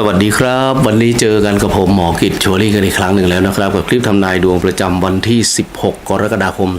สวัสดีครับ วันนี้เจอกันกับผมหมอกิจชัวรี่กันอีกครั้งหนึ่งแล้วนะครับ กับคลิปทำนายดวงประจำวันที่ 16 กรกฎาคม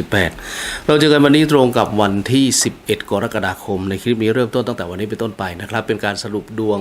2568 เราเจอกันวันนี้ตรงกับวันที่ 11 กรกฎาคม ในคลิปนี้เริ่มต้นตั้งแต่วันนี้เป็นต้นไปนะครับ เป็นการสรุปดวง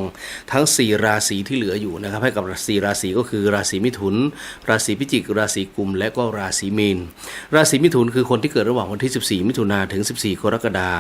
ทั้ง 4 ราศีที่เหลืออยู่นะครับ ให้กับ4ราศีก็คือราศีมิถุน ราศีพิจิก ราศีกุม และก็ราศีมีน ราศีมิถุนคือคนที่เกิดระหว่างวันที่ 14 มิถุนาถึง 14 กรกฎา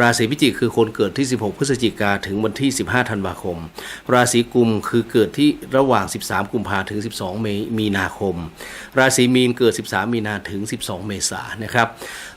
ราศีพิจิกคือคนเกิดที่ 16 พฤศจิกาถึงวันที่ 15 ธันวาคมราศีกุมคือเกิดที่ระหว่าง 13 กุมภาถึง 12เมมีนาคม ราศีมีนเกิด 13 มีนาถึง 12 เมษายนนะครับ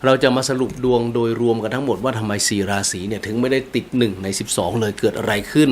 เราจะมาสรุปดวงโดยรวมกันทั้งหมดว่าทำไม 4 ราศีเนี่ยถึงไม่ได้ติด 1 ใน 12 เลยเกิดอะไรขึ้น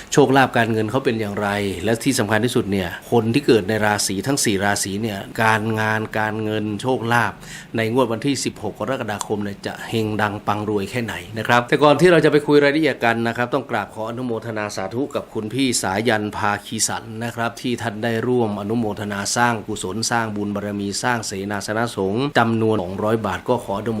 โชคลาภการเงินเขาเป็นอย่างไร และที่สำคัญที่สุดเนี่ยคนที่เกิดในราศีทั้ง 4 ราศีเนี่ยการงานการเงินโชคลาภในงวดวันที่ 16 กรกฎาคมเนี่ยจะเฮงดังปังรวยแค่ไหนนะครับแต่ก่อนที่เราจะไปคุยรายละเอียดกันนะครับต้องกราบขออนุโมทนาสาธุกับคุณพี่สายันพาคีสันนะครับ ที่ท่านได้ร่วมอนุโมทนาสร้างกุศลสร้างบุญบารมีสร้างเสนาสนะสงฆ์จำนวน 200 บาท ก็ขออนุโม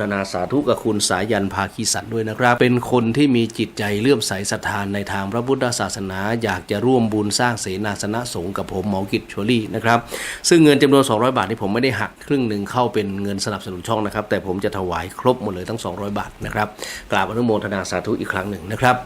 ทนาสาธุกับคุณสายันพาคีสันด้วยนะครับ เป็นคนที่มีจิตใจเลื่อมใสศรัทธานในทางพระพุทธศาสนา อยากจะร่วมบุญสร้างเสนาสนะสงฆ์กับผมหมอกิจชวลี่นะครับซึ่งเงินจำนวน 200 บาทนี่ผมไม่ได้หักครึ่งหนึ่งเข้าเป็นเงินสนับสนุนช่องนะครับ แต่ผมจะถวายครบหมดเลยทั้ง 200 บาทนะครับกราบอนุโมทนาสาธุอีกครั้งหนึ่งนะครับ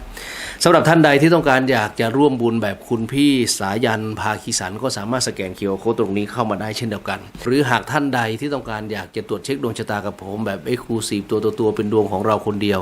สำหรับท่านใดที่ต้องการอยากจะะร่วมบุญแบบคุณพี่สายันพาคีสันก็สามารถสแกนเคียวโคตรงนี้เข้ามาได้เช่นเดียวกัน หรือหากท่านใดที่ต้องการอยากจะตรวจเช็คดวงชะตากับผมแบบเอ็กซ์คลูซีฟตัวตัวตัวเป็นดวงของเราคนเดียว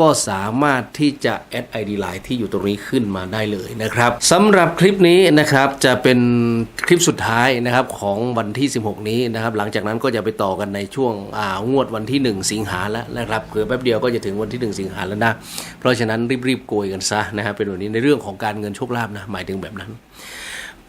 ก็สามารถที่จะแอดไอดีไลน์ที่อยู่ตรงนี้ขึ้นมาได้เลยนะครับสำหรับคลิปนี้นะครับจะเป็นคลิปสุดท้ายนะครับของวันที่ 16 นี้นะครับหลังจากนั้นก็จะไปต่อกันในช่วงอ่างวดวันที่ 1 สิงหาแล้วนะครับเผื่อแป๊บเดียวก็จะถึงวันที่ 1 สิงหาแล้วนะเพราะฉะนั้นรีบๆโกยกันซะนะครับเป็นวันนี้ในเรื่องของการเงินโชคลาภนะหมายถึงแบบนั้น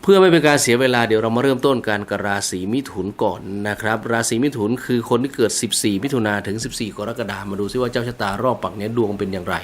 เพื่อไม่เป็นการเสียเวลาเดี๋ยวเรามาเริ่มต้นการกับราศีมิถุนก่อนนะครับ ราศีมิถุนคือคนที่เกิด 14 มิถุนาถึง 14 กรกฎาคมมาดูซิว่าเจ้าชะตารอบปักเนี้ยดวงเป็นอย่างไร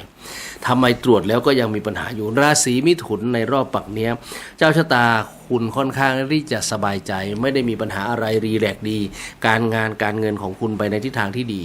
ทำไมตรวจแล้วก็ยังมีปัญหาอยู่ราศีมิถุนในรอบปักเนี้ยเจ้าชะตาคุณค่อนข้างที่จะสบายใจ ไม่ได้มีปัญหาอะไรรีแลกดี การงานการเงินของคุณไปในทิศทางที่ดี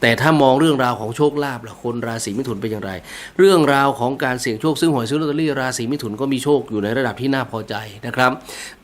แต่ถ้ามองเรื่องราวของโชคลาภล่ะคนราศีมิถุนเป็นอย่างไร เรื่องราวของการเสี่ยงโชคซึ่งหวยซื้อลอตเตอรี่ราศีมิถุนก็มีโชคอยู่ในระดับที่น่าพอใจนะครับ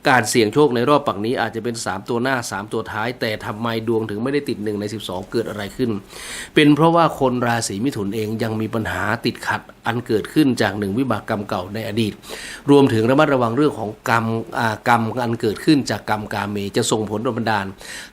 การเสี่ยงโชคในรอบปักนี้อาจจะเป็น 3 ตัวหน้า 3 ตัวท้าย แต่ทำไมดวงถึงไม่ได้ติด 1 ใน 12 เกิดอะไรขึ้น เป็นเพราะว่าคนราศีมิถุนเองยังมีปัญหาติดขัดอันเกิดขึ้นจากหนึ่งวิบากกรรมเก่าในอดีต รวมถึงระมัดระวังเรื่องของกรรมกรรมอันเกิดขึ้นจากกรรมกาเมจะส่งผลโดนบันดาล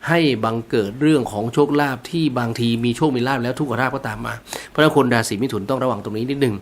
ให้บังเกิดเรื่องของโชคลาภที่บางทีมีโชคมีลาภแล้วทุกขลาภก็ตามมา เพราะฉะนั้นคนราศีมิถุนต้องระวังตรงนี้นิดหนึ่ง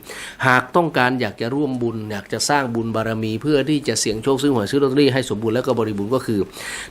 หากต้องการอยากจะร่วมบุญอยากจะสร้างบุญบารมีเพื่อที่จะเสี่ยงโชคซื้อหวยซื้อลอตเตอรี่ให้สมบูรณ์และก็บริบูรณ์ก็คือ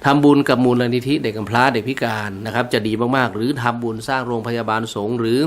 ทำบุญกับมูลนิธิเด็กกำพร้าเด็กพิการนะครับจะดีมากๆ หรือทำบุญสร้างโรงพยาบาลสงฆ์หรือ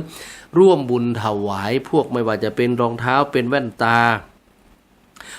ร่วมบุญถวายพวกไม่ว่าจะเป็นรองเท้าเป็นแว่นตา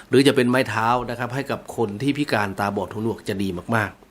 หรือจะเป็นไม้เท้านะครับให้กับคนที่พิการตาบอดหูหนวกจะดีมากๆ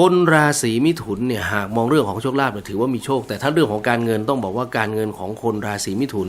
คนราศีมิถุนเนี่ยหากมองเรื่องของโชคลาภเนี่ยถือว่ามีโชค แต่ถ้าเรื่องของการเงินต้องบอกว่าการเงินของคนราศีมิถุน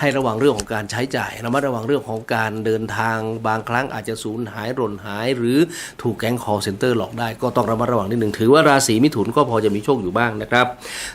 ให้ระวังเรื่องของการใช้จ่ายระมัดระวังเรื่องของการเดินทาง บางครั้งอาจจะสูญหายหล่นหาย หรือถูกแก๊งคอร์เซนเตอร์หลอกได้ก็ต้องระมัดระวังนิดหนึ่งถือว่าราศีมิถุนก็พอจะมีโชคอยู่บ้างนะครับ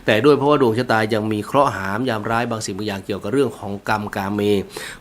แต่ด้วยเพราะว่าดวงชะตายังมีเคราะห์หามยามร้ายบางสิ่งบางอย่างเกี่ยวกับเรื่องของกรรมกาเม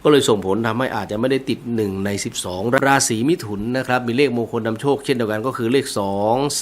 ก็เลยส่งผลทำให้อาจจะไม่ได้ติด1ใน 12 ราศีมิถุนนะครับมีเลขมงคลนำโชคเช่นเดียวกันก็คือเลข 2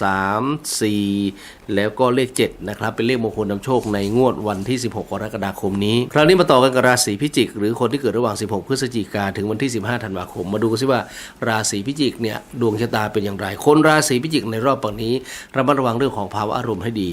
3 4 แล้วก็เลข 7 นะครับ เป็นเลขมงคลนำโชคในงวดวันที่ 16 กรกฎาคมนี้ คราวนี้มาต่อกันกับราศีพิจิก หรือคนที่เกิดระหว่าง 16 พฤศจิกาถึงวันที่ 15 ธันวาคม มาดูกันสิว่าราศีพิจิกเนี่ยดวงชะตาเป็นอย่างไร คนราศีพิจิกในรอบปังนี้ระมัดระวังเรื่องของภาวะอารมณ์ให้ดี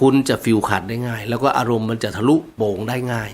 คุณจะฟิลขาดได้ง่าย แล้วก็อารมณ์มันจะทะลุโป่งได้ง่าย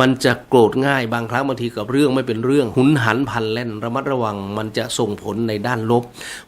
มันจะโกรธง่ายบางครั้งบางทีกับเรื่องไม่เป็นเรื่องหุนหันพันแล่นระมัดระวังมันจะส่งผลในด้านลบ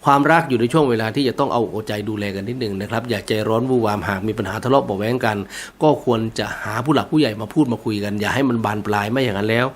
ความรักอยู่ในช่วงเวลาที่จะต้องเอาอกเอาใจดูแลกันนิดหนึ่งนะครับอย่าใจร้อนวู่วามหากมีปัญหาทะเลาะเบาะแว้งกัน ก็ควรจะหาผู้หลักผู้ใหญ่มาพูดมาคุยกัน อย่าให้มันบานปลายไม่อย่างนั้นแล้ว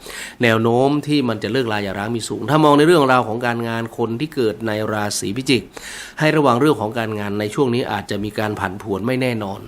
แนวโน้มที่มันจะเลิกลาอย่าร้างมีสูง ถ้ามองในเรื่องราวของการงานคนที่เกิดในราศีพิจิก ให้ระวังเรื่องของการงานในช่วงนี้อาจจะมีการผันผวนไม่แน่นอน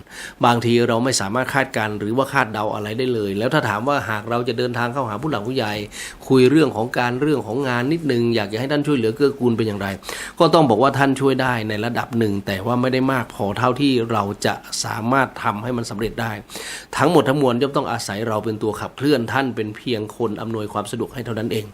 บางทีเราไม่สามารถคาดการณ์หรือว่าคาดเดาอะไรได้เลย แล้วถ้าถามว่าหากเราจะเดินทางเข้าหาผู้หลักผู้ใหญ่ คุยเรื่องของการเรื่องของงานนิดนึงอยากจะให้ท่านช่วยเหลือเกื้อกูลเป็นอย่างไร ก็ต้องบอกว่าท่านช่วยได้ในระดับหนึ่งแต่ว่าไม่ได้มากพอเท่าที่เราจะสามารถทำให้มันสำเร็จได้ ทั้งหมดทั้งมวลย่อมต้องอาศัยเราเป็นตัวขับเคลื่อนท่านเป็นเพียงคนอำนวยความสะดวกให้เท่านั้นเอง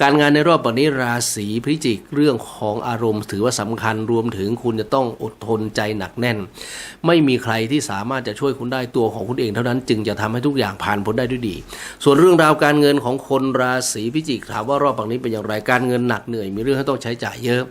การงานในรอบวันนี้ราศีพิจิกเรื่องของอารมณ์ถือว่าสำคัญรวมถึงคุณจะต้องอดทนใจหนักแน่น ไม่มีใครที่สามารถจะช่วยคุณได้ตัวของคุณเองเท่านั้น จึงจะทำให้ทุกอย่างผ่านพ้นได้ด้วยดี ส่วนเรื่องราวการเงินของคนราศีพิจิกถามว่ารอบวันนี้เป็นอย่างไรการเงินหนักเหนื่อยมีเรื่องให้ต้องใช้จ่ายเยอะ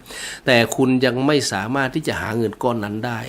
แต่คุณยังไม่สามารถที่จะหาเงินก้อนนั้นได้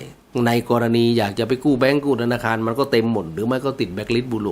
ในกรณีอยากจะไปกู้แบงก์กู้ธนาคารมันก็เต็มหมดหรือไม่ก็ติดแบล็คลิสต์บูโร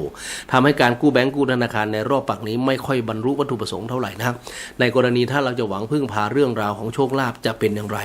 ทำให้การกู้แบงก์กู้ธนาคารในรอบปักนี้ไม่ค่อยบรรลุวัตถุประสงค์เท่าไหร่นะครับในกรณีถ้าเราจะหวังพึ่งพาเรื่องราวของโชคลาภจะเป็นอย่างไร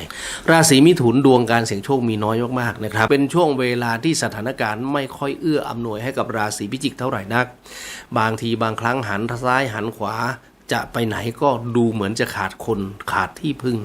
ราศีมิถุนดวงการเสี่ยงโชคมีน้อยมากๆนะครับเป็นช่วงเวลาที่สถานการณ์ไม่ค่อยเอื้ออำนวยให้กับราศีพิจิกเท่าไหร่นัก บางทีบางครั้งหันซ้ายหันขวา จะไปไหนก็ดูเหมือนจะขาดคนขาดที่พึ่ง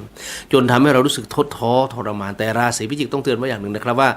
จนทำให้เรารู้สึกทดท้อทรมานแต่ราศีพิจิกต้องเตือนไว้อย่างหนึ่งนะครับว่า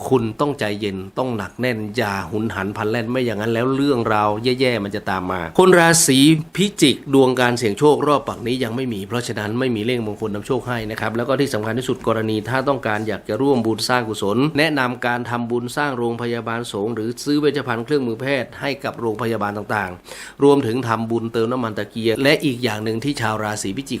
คุณต้องใจเย็นต้องหนักแน่นอย่าหุนหันพลันแล่นไม่อย่างนั้นแล้วเรื่องราวแย่ๆมันจะตามมา คนราศีพิจิกดวงการเสี่ยงโชครอบปักนี้ยังไม่มี เพราะฉะนั้นไม่มีเลขมงคลนำโชคให้นะครับแล้วก็ที่สำคัญที่สุดกรณีถ้าต้องการอยากจะร่วมบุญสร้างกุศล แนะนำการทำบุญสร้างโรงพยาบาลสงฆ์หรือซื้อเวชภัณฑ์เครื่องมือแพทย์ให้กับโรงพยาบาลต่างๆ รวมถึงทำบุญเติมน้ำมันตะเกียงและอีกอย่างหนึ่งที่ชาวราศีพิจิก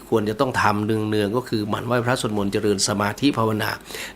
ควรจะต้องทำเนืองๆก็คือหมั่นไหว้พระสวดมนต์เจริญสมาธิภาวนา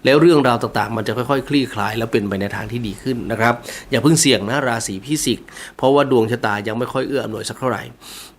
แล้วเรื่องราวต่างๆ มันจะค่อยๆ คลี่คลาย แล้วเป็นไปในทางที่ดีขึ้นนะครับ อย่าเพิ่งเสี่ยงนะราศีพิจิก เพราะว่าดวงชะตายังไม่ค่อยเอื้ออำนวยสักเท่าไหร่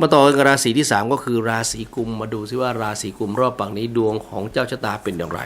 มาต่อกันราศีที่ 3 ก็คือราศีกุมมาดูซิว่าราศีกุมรอบปังนี้ดวงของเจ้าชะตาเป็นอย่างไร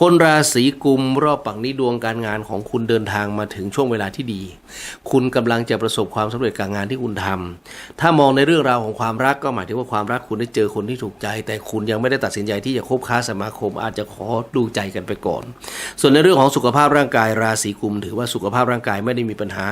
คนราศีกุมรอบปังนี้ดวงการงานของคุณเดินทางมาถึงช่วงเวลาที่ดี คุณกำลังจะประสบความสำเร็จกับงานที่คุณทำถ้ามองในเรื่องราวของความรักก็หมายถึงว่าความรักคุณได้เจอคนที่ถูกใจ แต่คุณยังไม่ได้ตัดสินใจที่จะคบค้าสมาคม อาจจะขอดูใจกันไปก่อน ส่วนในเรื่องของสุขภาพร่างกายราศีกุม ถือว่าสุขภาพร่างกายไม่ได้มีปัญหา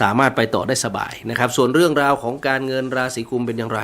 สามารถไปต่อได้สบายนะครับ ส่วนเรื่องราวของการเงินราศีกุมเป็นอย่างไร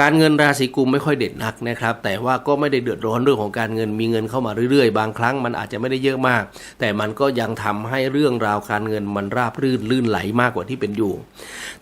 การเงินราศีกุมไม่ค่อยเด่นนักนะครับ แต่ว่าก็ไม่ได้เดือดร้อนเรื่องของการเงินมีเงินเข้ามาเรื่อยๆ บางครั้งมันอาจจะไม่ได้เยอะมาก แต่มันก็ยังทำให้เรื่องราวการเงินมันราบรื่นลื่นไหลมากกว่าที่เป็นอยู่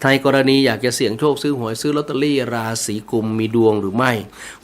ในกรณีอยากจะเสี่ยงโชคซื้อหวยซื้อลอตเตอรี่ราศีกุมมีดวงหรือไม่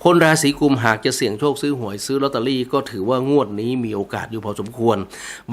คนราศีกุมหากจะเสี่ยงโชคซื้อหวยซื้อลอตเตอรี่ก็ถือว่างวดนี้มีโอกาสอยู่พอสมควร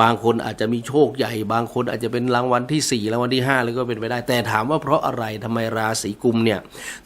บางคนอาจจะมีโชคใหญ่ บางคนอาจจะเป็นรางวัลที่4รางวัลที่5เลยก็เป็นไปได้ แต่ถามว่าเพราะอะไรทำไมราศีกุมเนี่ย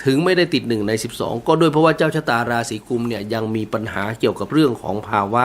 ถึงไม่ได้ติดหนึ่ง1 ใน 12 ก็ด้วยเพราะว่าเจ้าชะตาราศีกุมเนี่ยยังมีปัญหาเกี่ยวกับเรื่องของภาวะ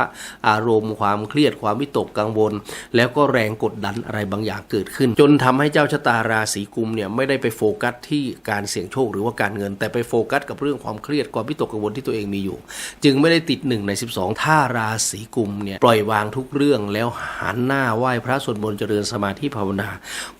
อารมณ์ ความเครียดความวิตกกังวล แล้วก็แรงกดดันอะไรบางอย่างเกิดขึ้น จนทำให้เจ้าชะตาราศีกุมเนี่ยไม่ได้ไปโฟกัสที่การเสี่ยงโชคหรือว่าการเงิน แต่ไปโฟกัสกับเรื่องความเครียดความวิตกกังวลที่ตัวเองมีอยู่ จึงไม่ได้ติด 1 ใน 12 ถ้าราศีกุมเนี่ยปล่อยวางทุกเรื่องแล้วหันหน้าไหว้พระสวดมนต์เจริญสมาธิภาวนา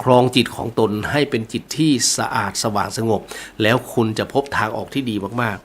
ครองจิตของตนให้เป็นจิตที่สะอาดสว่างสงบ แล้วคุณจะพบทางออกที่ดีมาก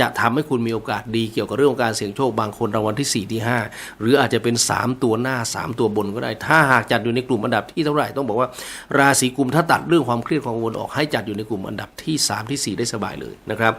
จะทำให้คุณมีโอกาสดีเกี่ยวกับเรื่องของการเสี่ยงโชคบางคนรางวัลที่ 4 ที่ 5 หรืออาจจะเป็น 3 ตัวหน้า 3 ตัวบนก็ได้ ถ้าหากจัดอยู่ในกลุ่มอันดับที่เท่าไหร่ต้องบอกว่าราศีกุมถ้าตัดเรื่องความเครียดความกังวลออกให้จัดอยู่ในกลุ่มอันดับที่ 3 ที่ 4 ได้สบายเลยนะครับ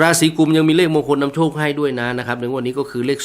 ราศีกุมยังมีเลขมงคลนำโชคให้ด้วยนะนะครับในวันนี้ก็คือเลข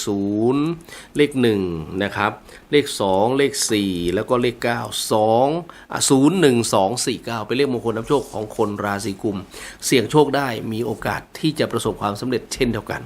0 เลข1นะครับเลข 2 เลข 4 แล้วก็เลข 9 2อะ0 1 2 4 9 เป็นเลขมงคลนำโชคของคนราศีกุม เสี่ยงโชคได้มีโอกาสที่จะประสบความสำเร็จเช่นเดียวกัน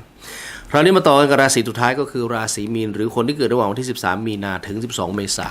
คราวนี้มาต่อกันกับราศีสุดท้ายก็คือราศีมีน หรือคนที่เกิดระหว่างวันที่ 13 มีนาถึง 12 เมษา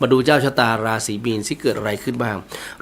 มาดูเจ้าชะตาราศีมีนที่เกิดอะไรขึ้นบ้าง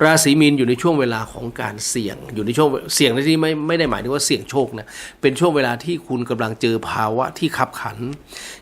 ราศีมีนอยู่ในช่วงเวลาของการเสี่ยง อยู่ในช่วงเสี่ยงในที่ไม่ไม่ได้หมายถึงว่าเสี่ยงโชคนะเป็นช่วงเวลาที่คุณกำลังเจอภาวะที่ขับขัน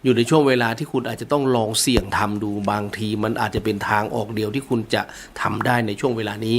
อยู่ในช่วงเวลาที่คุณอาจจะต้องลองเสี่ยงทำดูบางที มันอาจจะเป็นทางออกเดียวที่คุณจะทำได้ในช่วงเวลานี้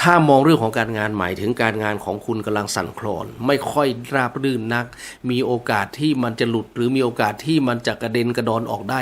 ถ้ามองเรื่องของการงานหมายถึงการงานของคุณกำลังสั่นคลอน ไม่ค่อยราบรื่นนัก มีโอกาสที่มันจะหลุด หรือมีโอกาสที่มันจะกระเด็นกระดอนออกได้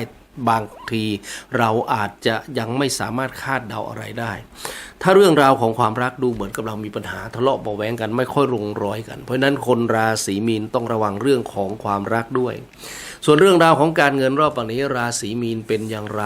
บางทีเราอาจจะยังไม่สามารถคาดเดาอะไรได้ ถ้าเรื่องราวของความรักดูเหมือนกำลังมีปัญหาทะเลาะเบาแวงกันไม่ค่อยลงรอยกัน เพราะนั้นคนราศีมีนต้องระวังเรื่องของความรักด้วย ส่วนเรื่องราวของการเงินรอบปังนี้ราศีมีนเป็นอย่างไร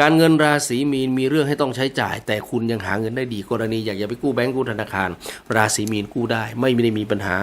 การเงินราศีมีนมีเรื่องให้ต้องใช้จ่าย แต่คุณยังหาเงินได้ดีกรณีอยากจะไปกู้แบงก์กู้ธนาคาร ราศีมีนกู้ได้ ไม่ได้มีปัญหา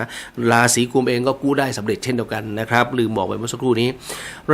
ราศีกุมเองก็กู้ได้สำเร็จเช่นเดียวกันนะครับลืมบอกไปเมื่อสักครู่นี้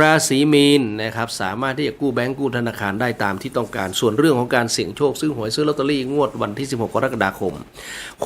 ราศีมีนนะครับสามารถที่จะกู้แบงก์กู้ธนาคารได้ตามที่ต้องการส่วนเรื่องของการเสี่ยงโชคซื้อหวยซื้อลอตเตอรี่งวดวันที่ 16 กรกฎาคม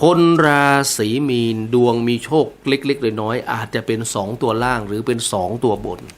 คนราศีมีนดวงมีโชคเล็กๆน้อยๆอาจจะเป็น 2 ตัวล่างหรือเป็น 2 ตัวบน сьогодні.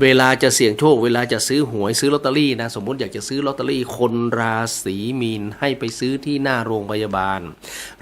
เวลาจะเสี่ยงโชค เวลาจะซื้อหวยซื้อลอตเตอรี่นะสมมติอยากจะซื้อลอตเตอรี่คนราศีมีนให้ไปซื้อที่หน้าโรงพยาบาล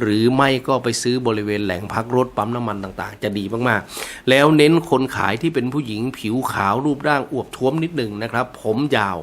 หรือไม่ก็ไปซื้อบริเวณแหล่งพักรถปั๊มน้ำมันต่างๆ จะดีมากๆ แล้วเน้นคนขายที่เป็นผู้หญิงผิวขาวรูปร่างอวบท้วมนิดหนึ่งนะครับ ผมยาว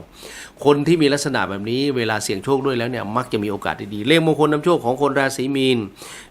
คนที่มีลักษณะแบบนี้เวลาเสี่ยงโชคด้วยแล้วเนี่ยมักจะมีโอกาสดีๆเลขมงคลนำโชคของคนราศีมีน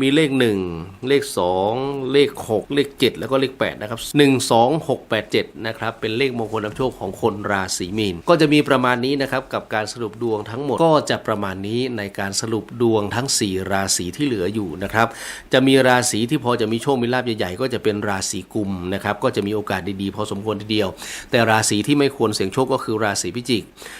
มีเลข 1 เลข 2 เลข 6 เลข 7 แล้วก็เลข8นะครับ1 2 6 8 7นะครับเป็นเลขมงคลนำโชคของคนราศีมีน ก็จะมีประมาณนี้นะครับกับการสรุปดวงทั้งหมดก็จะประมาณนี้ในการสรุปดวงทั้ง 4 ราศีที่เหลืออยู่นะครับ จะมีราศีที่พอจะมีโชคมีลาภใหญ่ๆ ก็จะเป็นราศีกุมนะครับก็จะมีโอกาสดีๆ พอสมควรทีเดียว แต่ราศีที่ไม่ควรเสี่ยงโชคก็คือราศีพิจิก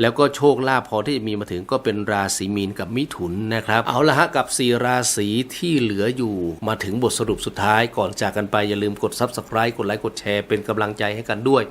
แล้วก็โชคลาภพอที่จะมีมาถึงก็เป็นราศีมีนกับมิถุนนะครับ เอาละฮะกับ 4 ราศีที่เหลืออยู่มาถึงบทสรุปสุดท้ายก่อนจากกันไปอย่าลืมกด Subscribe กดไลค์กดแชร์เป็นกำลังใจให้กันด้วย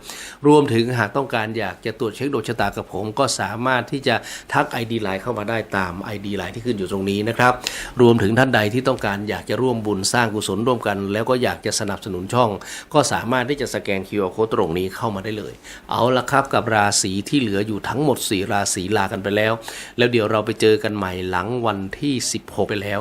รวมถึงหากต้องการอยากจะตรวจเช็คดวงชะตากับผม ก็สามารถที่จะทัก ID ไลน์เข้ามาได้ตาม ID ไลน์ที่ขึ้นอยู่ตรงนี้นะครับ รวมถึงท่านใดที่ต้องการอยากจะร่วมบุญสร้างกุศลร่วมกัน แล้วก็อยากจะสนับสนุนช่อง ก็สามารถที่จะสแกน QR Code ตรงนี้เข้ามาได้เลย เอาละครับกับราศีที่เหลืออยู่ทั้งหมด 4 ราศีลากันไปแล้ว แล้วเดี๋ยวเราไปเจอกันใหม่หลังวันที่ 16 ไปแล้ว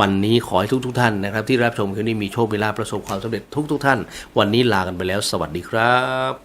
วันนี้ขอให้ทุกทท่านนะครับที่รับชมคลิปนี้มีโชคมีลาภประสบความสำเร็จทุกทท่าน วันนี้ลากันไปแล้ว สวัสดีครับ